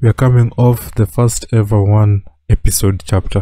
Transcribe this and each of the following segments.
we are coming off the first ever one episode chapter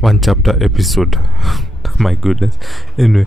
one chapter episode my goodness anyway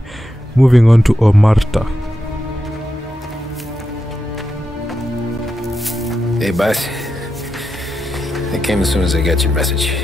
moving on to Omerta Hey, boss. I came as soon as I got your message.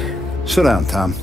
Sit down, Tom.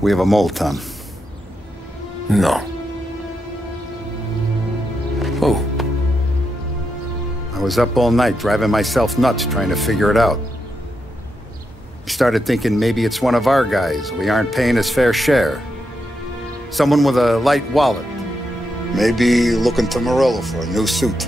We have a mole, Tom. No. Oh, I was up all night driving myself nuts trying to figure it out. I started thinking maybe it's one of our guys. We aren't paying his fair share. Someone with a light wallet. Maybe looking to Morello for a new suit.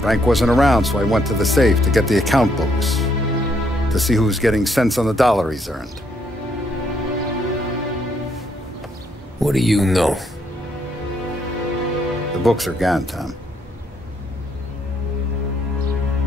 Frank wasn't around, so I went to the safe to get the account books. To see who's getting cents on the dollar he's earned. what do you know? The books are gone, Tom.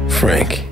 Frank.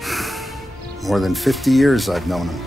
More than 50 years I've known him.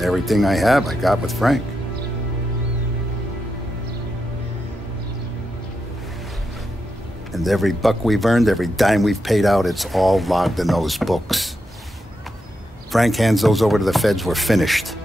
Everything I have, I got with Frank. And every buck we've earned, every dime we've paid out, it's all logged in those books. Frank hands those over to the feds, we're finished.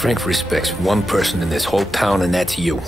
Frank respects one person in this whole town, and that's you.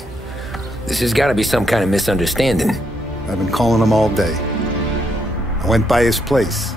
This has got to be some kind of misunderstanding. I've been calling him all day. I went by his place.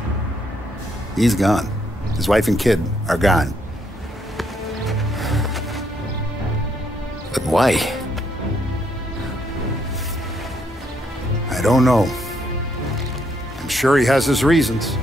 He's gone. His wife and kid are gone. But why? I don't know. I'm sure he has his reasons.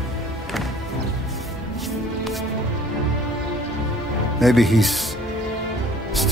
Maybe he's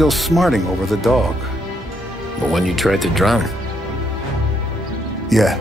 still smarting over the dog. The one you tried to drown. Yeah.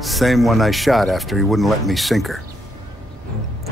Same one I shot after he wouldn't let me sink her.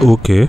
okay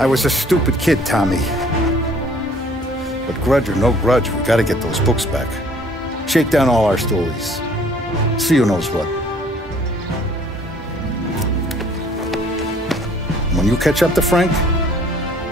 I was a stupid kid, Tommy. But grudge or no grudge, we gotta get those books back. Shake down all our stories. See who knows what. When you catch up to Frank,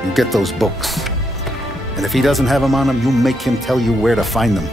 you get those books. And if he doesn't have them on him, you make him tell you where to find them.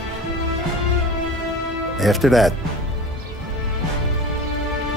After that,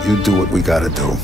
you do what we gotta do.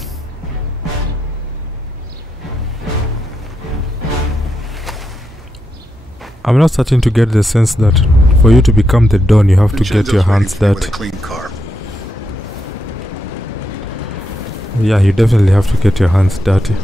i'm not starting to get the sense that for you to become the don you have to get your hands dirty yeah you definitely have to get your hands dirty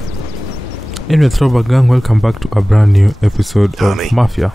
anyway throwback gang welcome back to a brand new episode Tommy. of mafia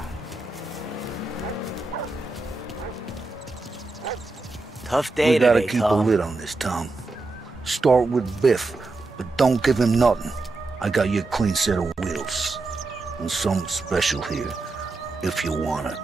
Tough day We gotta today, keep a lid on this Tom. Start with Biff, but don't give him nothing. I got you a clean set of wheels. And something special here, if you want it.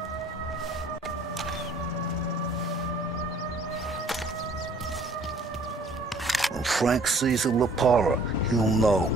When Frank sees a lupara, he'll know.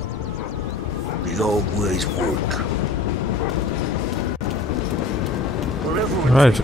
The old ways work. Right.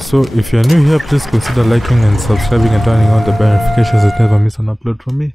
So if you're new here, please consider liking and subscribing and turning on the bell notifications to never miss an upload from me.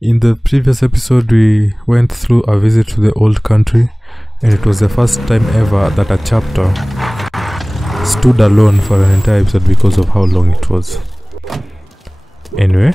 In the previous episode, we went through a visit to the old country, and it was the first time ever that a chapter stood alone for an entire episode because of how long it was. Anyway,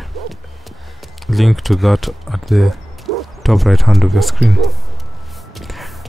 link to that at the top right hand of your screen.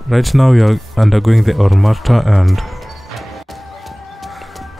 Right now, we are undergoing the Omerta and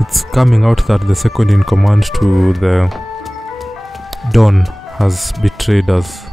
it's coming out that the second in command to the Don has betrayed us.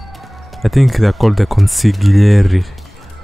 I think they're called the consiglieri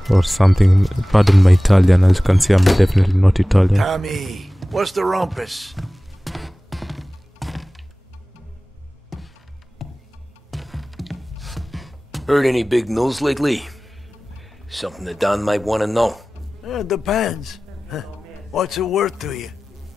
or something. Pardon my Italian, as you can see, I'm definitely not Italian. Tommy, what's the rumpus? Heard any big news lately? Something that Don might want to know. Eh, It depends. What's it worth to you?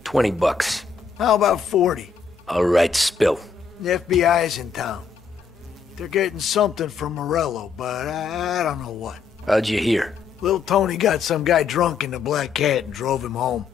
20 bucks. How about 40? All right, spill. The FBI's in town. They're getting something from Morello, but I, I don't know what. How'd you hear? Little Tony got some guy drunk in the Black Cat and drove him home.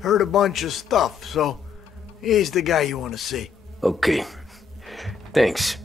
Heard a bunch of stuff, so he's the guy you want to see. Okay. Thanks.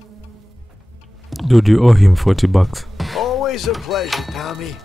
Dude, you owe him 40 bucks. Always a pleasure, Tommy.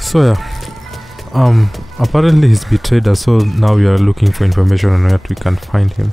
So yeah, um, apparently he's betrayed us. So now we are looking for information on where we can find him.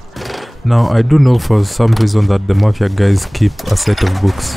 Now I do know for some reason that the mafia guys keep a set of books.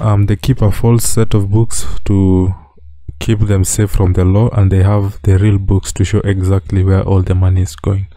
Um, they keep a false set of books to keep them safe from the law, and they have the real books to show exactly where all the money is going.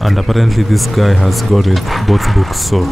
And apparently this guy has got with both books, so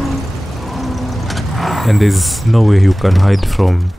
and there's no way you can hide from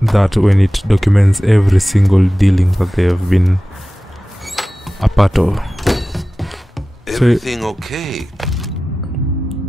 that when it documents every single dealing that they have been a part of. So- Everything okay?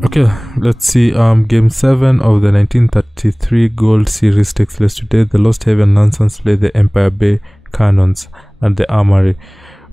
Okay, let's see. Um, game seven of the 1933 Gold Series takes place today. The Lost Heaven Lancers play the Empire Bay Cannons at the Armory,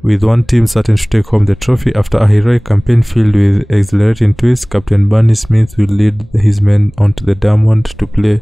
with one team certain to take home the trophy after a heroic campaign filled with exhilarating twists. Captain Barney Smith will lead his men onto the Diamond to play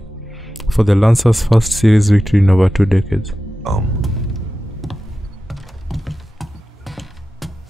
for the Lancers' first series victory in over two decades. Um,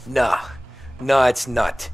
Nah. Nah, it's not.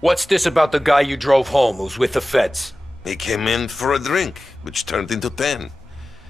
What's this about the guy you drove home who's with the feds? he came in for a drink, which turned into ten.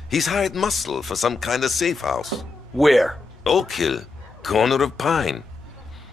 He's hired muscle for some kind of safe house. Where? Oak Hill, corner of Pine.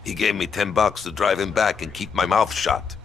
He gave me ten bucks to drive him back and keep my mouth shut.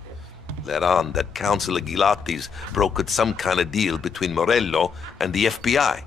Let on that Councilor Gilatti's brokered some kind of deal between Morello and the FBI.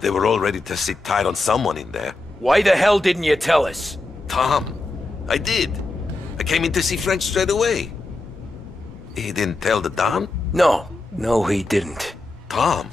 They were all ready to sit tight on someone in there. Why the hell didn't you tell us? Tom, I did. I came in to see Frank straight away. He didn't tell the Don? No. No, he didn't. Tom,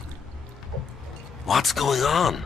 what's going on?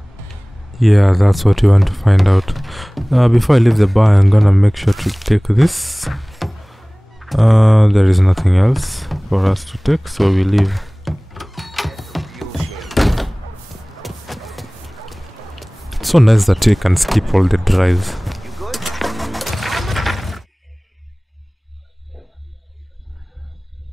Yeah, that's what you want to find out. Uh, before I leave the bar, I'm gonna make sure to take this. Uh, there is nothing else for us to take, so we leave. It's so nice that you can skip all the drives.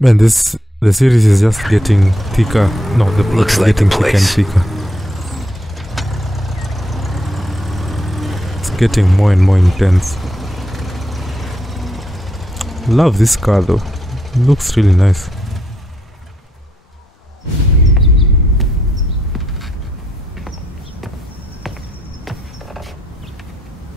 Man, this the series is just getting thicker. No, the plot Looks is like the getting thicker and thicker. It's getting more and more intense. Love this car though. Looks really nice.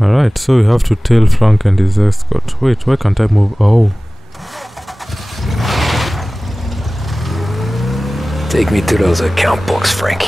Alright, so we have to tell Frank and his escort. Wait, why can't I move? Oh, Take me to those account books, Frank.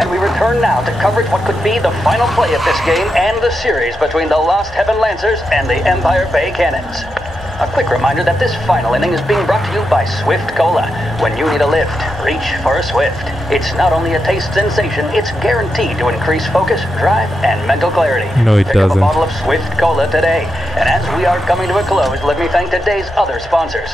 And we return now to coverage what could be the final play of this game and the series between the Lost Heaven Lancers and the Empire Bay Cannons. A quick reminder that this final inning is being brought to you by Swift Cola. When you need a lift, reach for a Swift. It's not only a taste sensation, it's guaranteed to increase focus, drive, and mental clarity. No, it Pick up doesn't. a bottle of Swift Cola today. And as we are coming to a close, let me thank today's other sponsors,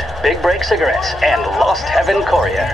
Big Break Cigarettes and Lost Heaven Courier.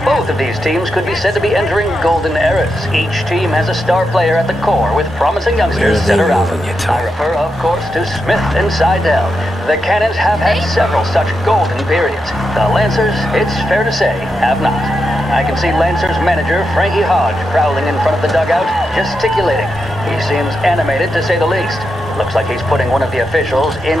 Both of these teams could be said to be entering golden eras. Each team has a star player at the core with promising youngsters Where are set around. you to? I refer, of course, to Smith and Seidel. The Cannons have had several such golden periods. The Lancers, it's fair to say, have not. I can see Lancers manager Frankie Hodge prowling in front of the dugout, gesticulating. He seems animated to say the least. Looks like he's putting one of the officials in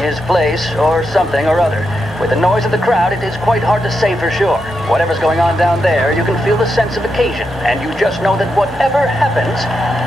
his place or something or other. With the noise of the crowd, it is quite hard to say for sure. Whatever's going on down there, you can feel the sense of occasion, and you just know that whatever happens,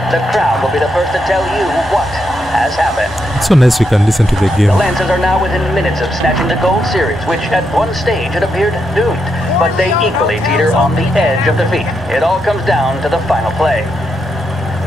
the crowd will be the first to tell you what has happened. it's so nice we can listen to the game. The Lancers are now within minutes of snatching the gold series, which at one stage had appeared doomed, but they equally teeter on the edge of defeat. It all comes down to the final play.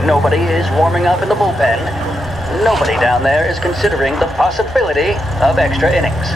Nobody is warming up in the bullpen. Nobody down there is considering the possibility of extra innings.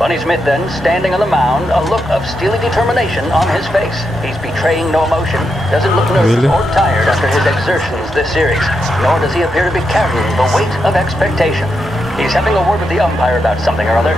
Bunny Smith then, standing on the mound, a look of steely determination on his face. He's betraying no emotion, doesn't look nervous Really? or tired after his exertions this series, nor does he appear to be carrying the weight of expectation. He's having a word with the umpire about something or other.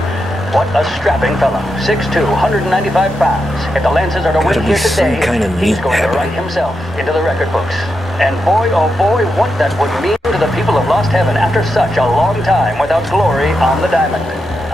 What a strapping fellow. 6'2", 195 pounds. If the Lancers are to Gotta win here today, kind of he's going to habit. write himself into the record books. And boy, oh boy, what that would mean to the people of Lost Heaven after such a long time without glory on the diamond.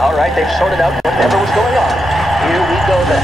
All right, they've sorted out whatever was going on. Here we go then.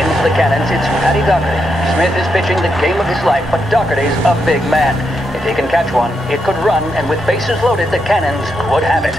Into the cannons, it's Paddy Doherty. Smith is pitching the game of his life, but Doherty's a big man. If he can catch one, it could run, and with bases loaded, the cannons could have it.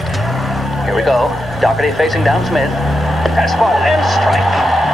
Here we go. Doherty facing down Smith. Fastball and strike.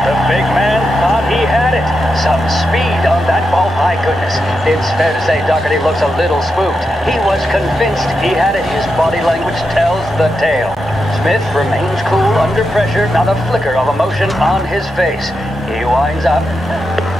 The big man thought he had it. Some speed on that ball. My goodness. It's fair to say Doherty looks a little spooked. He was convinced he had it. His body language tells the tale. Smith remains cool under pressure, not a flicker of emotion on his face. He winds up.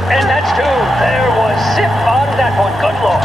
And that's two. There was zip on that one. Good lord.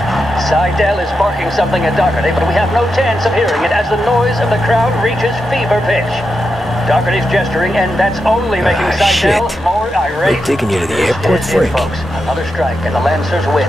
Seidel is barking something at Doherty, but we have no chance of hearing it as the noise of the crowd reaches fever pitch. Doherty's gesturing, and that's only making Ah, Seidel shit. more irate. They're taking you to the This airport, is it, Frank. folks. Another strike, and the Lancers win.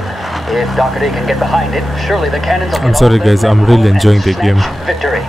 If Doherty can get behind it, surely the Cannons will I'm sorry, guys, I'm really enjoying the game. Victory.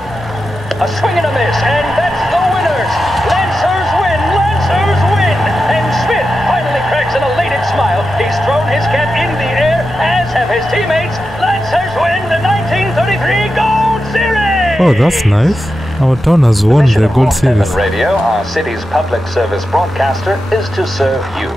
A swing and a miss, and that's the winners. Lancers win, Lancers win. And Smith finally cracks an elated smile. He's thrown his cap in the air, as have his teammates. Lancers win the 1933 Gold Series. Oh, that's nice. Our town has won the of Gold Series. Radio, our city's public service broadcaster, is to serve you.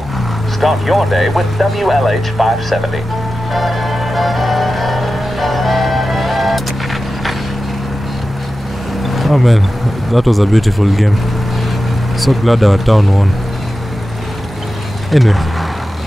Start your day with WLH 570. Oh man, that was a beautiful game. So glad our town won. Anyway,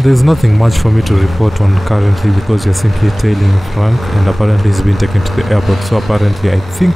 there's nothing much for me to report on currently because you're simply tailing Frank and apparently he's been taken to the airport. So apparently I think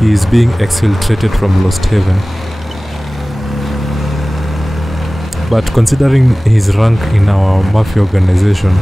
he is being exfiltrated from Lost Heaven. But considering his rank in our mafia organization,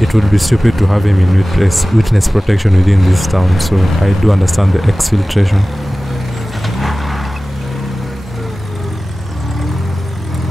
it would be stupid to have him in witness, witness protection within this town, so I do understand the exfiltration.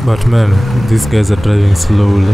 But man, these guys are driving slowly.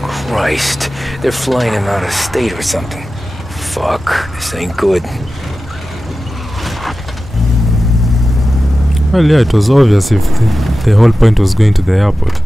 Christ, they're flying him out of state or something. Fuck, this ain't good. Well, yeah, it was obvious if the, the whole point was going to the airport.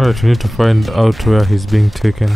Alright, we need to find out where he's being taken.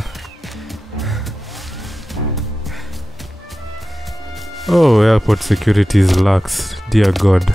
Oh, airport security is lax. Dear God.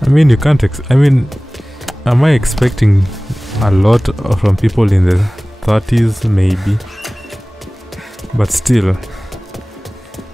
I mean, you can't. Ex- I mean, am I expecting a lot from people in the 30s? Maybe. But still.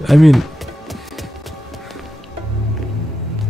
I mean.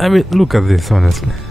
I mean, look at this, honestly.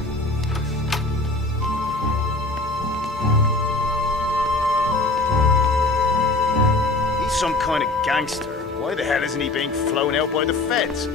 Gangster. Why the hell isn't he being flown out by the feds?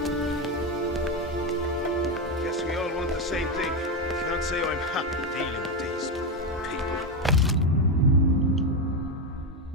Guess we all want the same thing. Can't say I'm happy dealing with these people.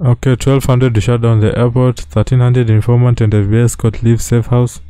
Okay, 1200 to shut down the airport, 1300 informant and FBI escort leave safe house,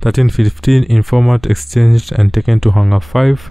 1315 informant exchanged and taken to hangar 5.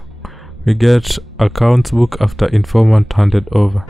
We get accounts book after informant handed over.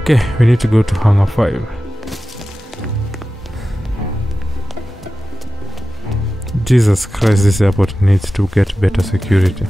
Okay, we need to go to hangar 5. Jesus Christ, this airport needs to get better security.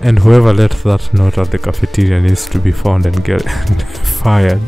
And whoever left that note at the cafeteria needs to be found and get fired.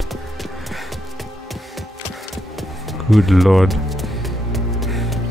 Good lord.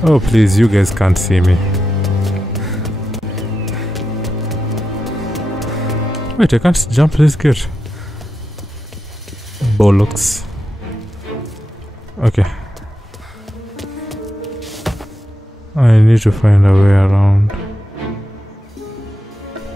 Oh please, you guys can't see me. Wait, I can't jump this gate. Bollocks. Okay. I need to find a way around.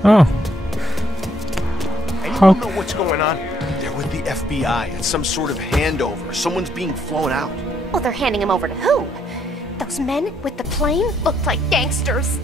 Oh, I How- don't know what's going on. They're with the FBI. It's some sort of handover. Someone's being flown out. Oh, they're handing him over to who? Those men with the plane looked like gangsters.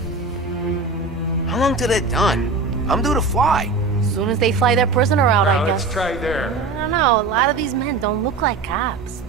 How long till they're done? I'm due to fly. As soon as they fly their prisoner out, I guess. let's try there. Don't know, a lot of these men don't look like cops.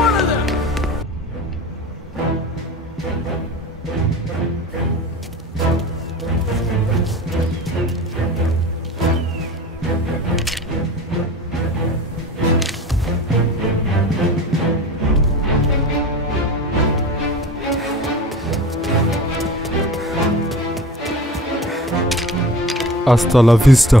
Hasta la vista,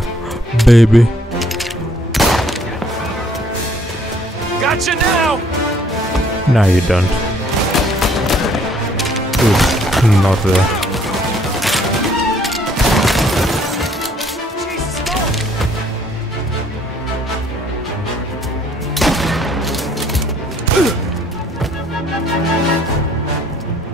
baby. Gotcha now! No, you don't. Ooh, not there.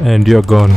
And you're gone.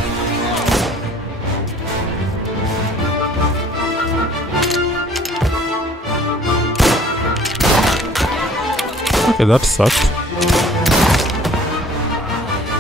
Okay, that sucked.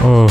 Oh.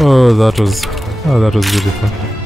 Oh, that was... Oh, that was beautiful.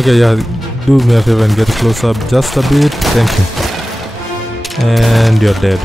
Okay, yeah, do me a favor and get close up just a bit. Thank you. And you're dead.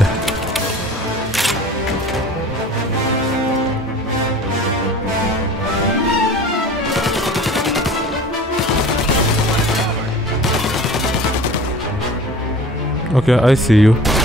Okay, I see you.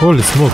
Holy smoke.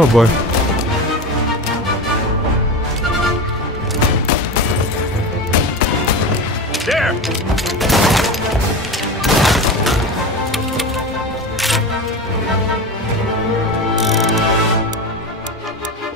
Oh boy.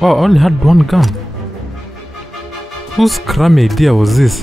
Oh, I only had one gun. Whose crummy idea was this?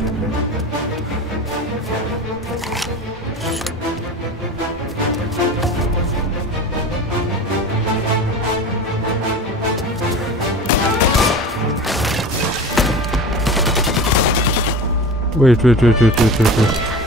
Wait, wait, wait, wait, wait, wait, wait.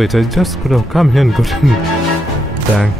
Wait, I just could have come here and gotten... Dang.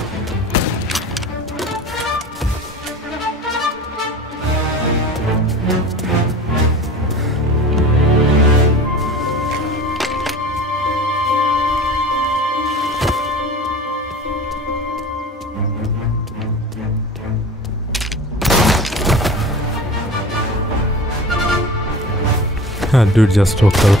Dude just walked out.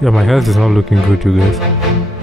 Yeah, my health is not looking good, you guys.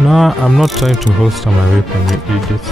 No, I'm not trying to holster my weapon, you idiot.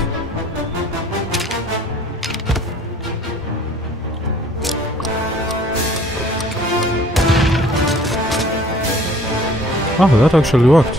Oh, that actually worked.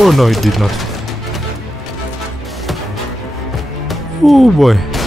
Oh no, it did not. Oh boy.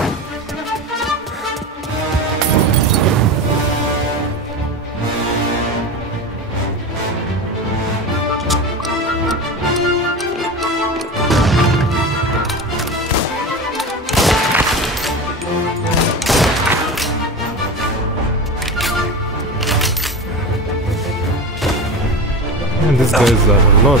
Man, these guys are a lot.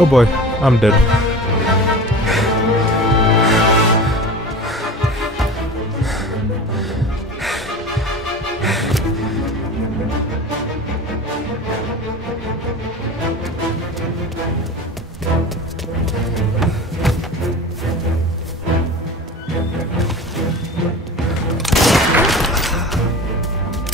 Oh boy, I'm dead.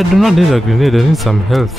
I do not need a grenade, I need some health.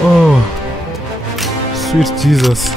Oh, sweet Jesus.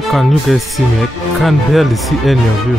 How can you guys see me? I can barely see any of you.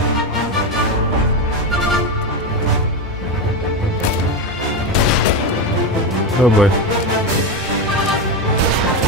Oh boy.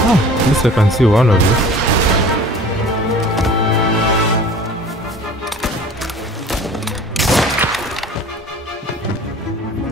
Oh, at least I can see one of you.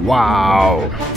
Wow.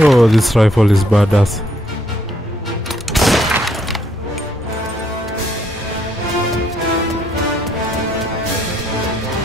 Oh, this rifle is badass.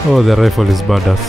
Oh, the rifle is badass.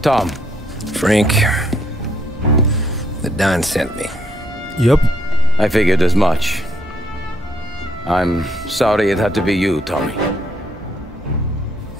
Tom. Frank. The Don sent me. Yep. I figured as much. I'm sorry it had to be you, Tommy.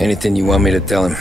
Anything you want me to tell him?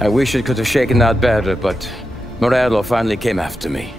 I wish it could have shaken out better, but Morello finally came after me.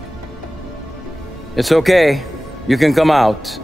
It's okay. You can come out.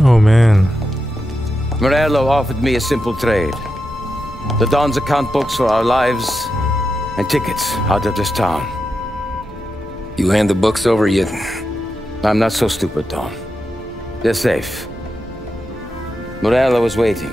Oh man. Morello offered me a simple trade. The Don's account books for our lives and tickets out of this town. You hand the books over yet? I'm not so stupid, Don. They're safe. Morello was waiting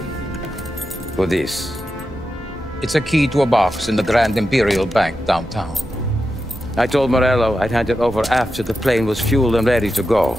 for this. It's a key to a box in the Grand Imperial Bank downtown. I told Morello I'd hand it over after the plane was fueled and ready to go.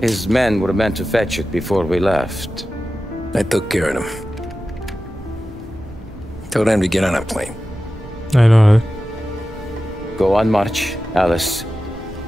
His men were meant to fetch it before we left. I took care of them. Told them to get on a plane. I know. Go on, March. Alice,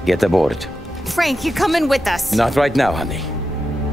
get aboard. Frank, you're coming with us. Not right now, honey.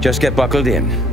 Just get buckled in.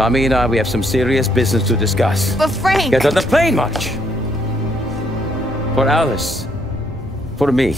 Tommy and I, we have some serious business to discuss. But Frank! Get on the plane, March! For Alice. For me.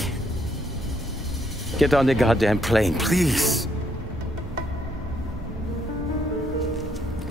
Get on the goddamn plane, please.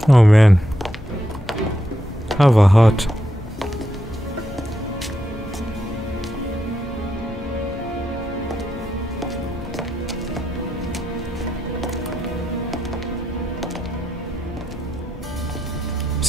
Oh man. Have a heart.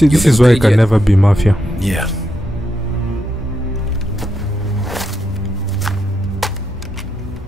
See, this is why I can never be mafia. Yeah.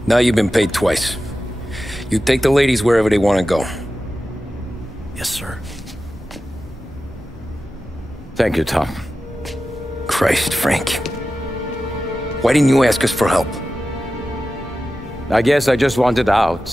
Now you've been paid twice. You take the ladies wherever they want to go. Yes, sir. Thank you, Tom. Christ, Frank. Why didn't you ask us for help? I guess I just wanted out.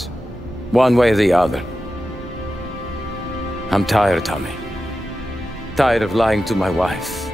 One way or the other. I'm tired, Tommy. Tired of lying to my wife.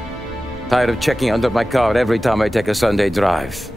Tired of checking under my car every time I take a Sunday drive.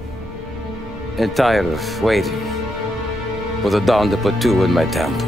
And tired of waiting for the dawn to put two in my temple.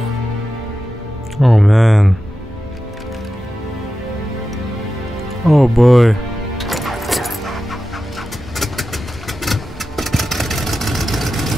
Oh man. Oh boy.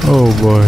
Oh boy.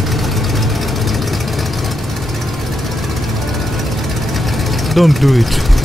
Don't do it.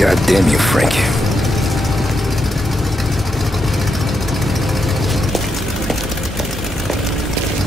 God damn you, Frank.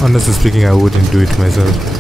Honestly speaking, I wouldn't do it myself.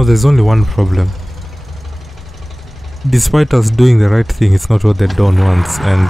Now there's only one problem. Despite us doing the right thing, it's not what the Don wants, and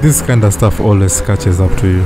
this kind of stuff always catches up to you.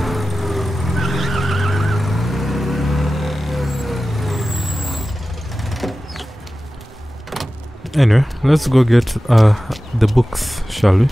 Anyway, let's go get uh, the books, shall we?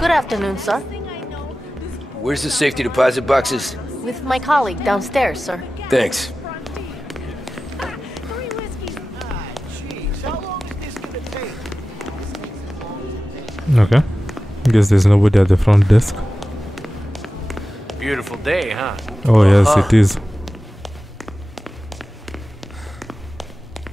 Good afternoon, sir. Where's the safety deposit boxes? With my colleague downstairs, sir. Thanks. Okay. Guess there's nobody at the front desk. Beautiful day, huh? Oh, yes, Uh-huh. it is.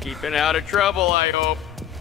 Keeping out of trouble, I hope.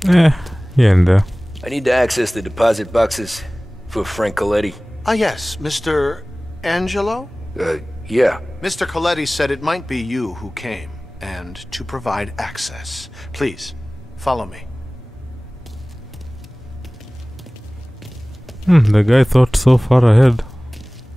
Eh, yeah, and there. I need to access the deposit boxes for Frank Colletti. Ah, yes, Mr. Angelo? Uh, yeah. Mr. Colletti said it might be you who came, and to provide access. Please, follow me. Hmm, the guy thought so far ahead.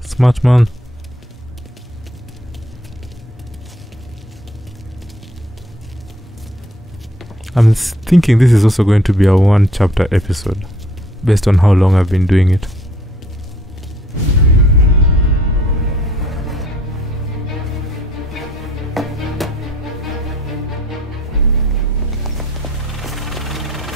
Smart man. I'm thinking this is also going to be a one chapter episode based on how long I've been doing it.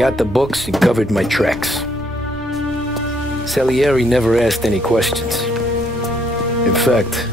Got the books and covered my tracks. Salieri never asked any questions. In fact,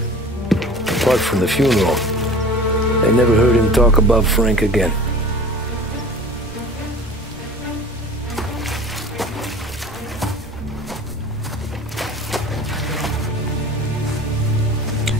apart from the funeral, I never heard him talk about Frank again.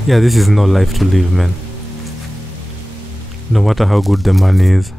Yeah, this is no life to live, man. No matter how good the man is.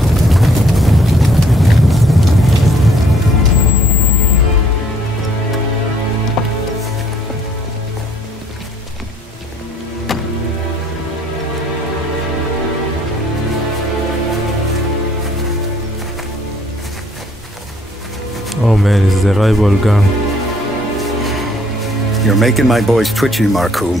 Making my boys twitchy, Marku.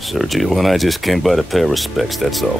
Sergio and I just came by to pay respects, that's all.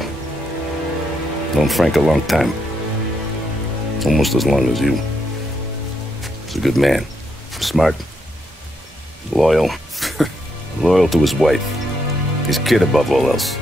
Known Frank a long time. Almost as long as you. He's a good man. Smart. Loyal. Loyal to his wife. His kid above all else.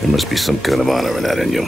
There must be some kind of honor in that in you.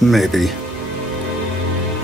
Maybe.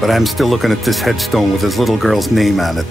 But I'm still looking at this headstone with his little girl's name on it.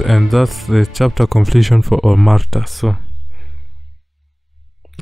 And that's the chapter completion for Omerta. So,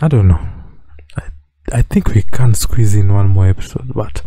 I don't know. I, I think we can squeeze in one more episode, but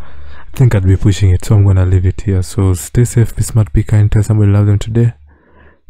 I think I'd be pushing it, so I'm gonna leave it here. So, stay safe, be smart, be kind, tell somebody love them today,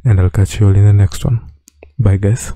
and I'll catch you all in the next one. Bye, guys.